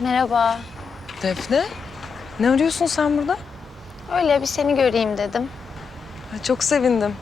Merhaba. Defne, ne arıyorsun sen burada? Öyle bir seni göreyim dedim. Ay, Çok sevindim.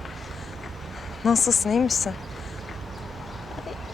Nasılsın, iyi misin?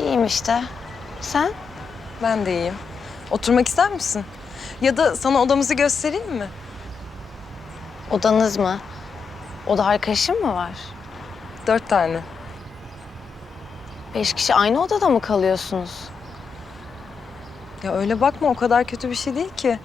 İyiyim işte. Sen? Ben de iyiyim. Oturmak ister misin? Ya da sana odamızı göstereyim mi? Odanız mı? Oda arkadaşın mı var? Dört tane. Beş kişi aynı odada mı kalıyorsunuz? Ya öyle bakma, o kadar kötü bir şey değil ki.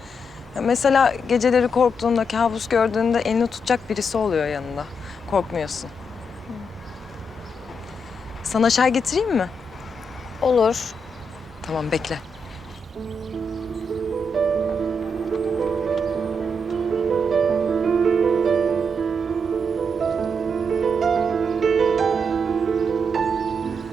Ya mesela geceleri korktuğunda, kabus gördüğünde elini tutacak birisi oluyor yanında. Korkmuyorsun. Sana çay getireyim mi? Olur. Tamam, bekle.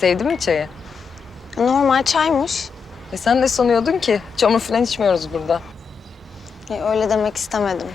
Sevdin mi çayı? Normal çaymış. E sen de sanıyordun ki çamur falan içmiyoruz burada. E, öyle demek istemedim.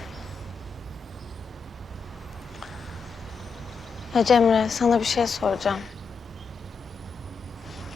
Ya Cemre, sana bir şey soracağım.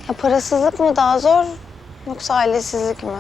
Ya parasızlık mı daha zor yoksa ailesizlik mi?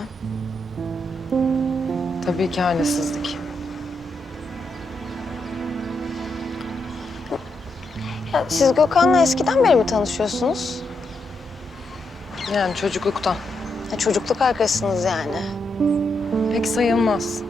Tabii ki ailesizlik. Ya siz Gökhan'la eskiden beri mi tanışıyorsunuz? Yani çocukluktan. Ya çocukluk arkadaşısınız yani. Pek sayılmaz.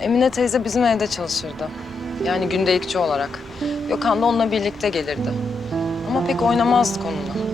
Emine teyze bizim evde çalışırdı. Yani gündelikçi olarak. Gökhan da onunla birlikte gelirdi. Ama pek oynamazdık onunla.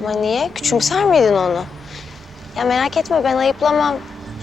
Ama niye? Küçümser miydin onu? Ya merak etme ben ayıplamam.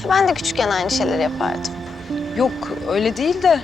Ya Ben de küçükken aynı şeyler yapardım. Yok öyle değil de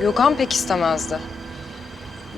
Gökhan pek istemezdi.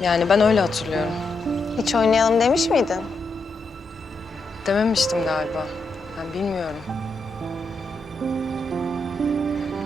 Yani ben öyle hatırlıyorum. Hiç oynayalım demiş miydin? Dememiştim galiba. Ben bilmiyorum.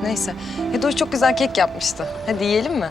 Neyse. Hedoş çok güzel kek yapmıştı. Hadi yiyelim mi?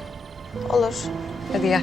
Olur. Hadi gel.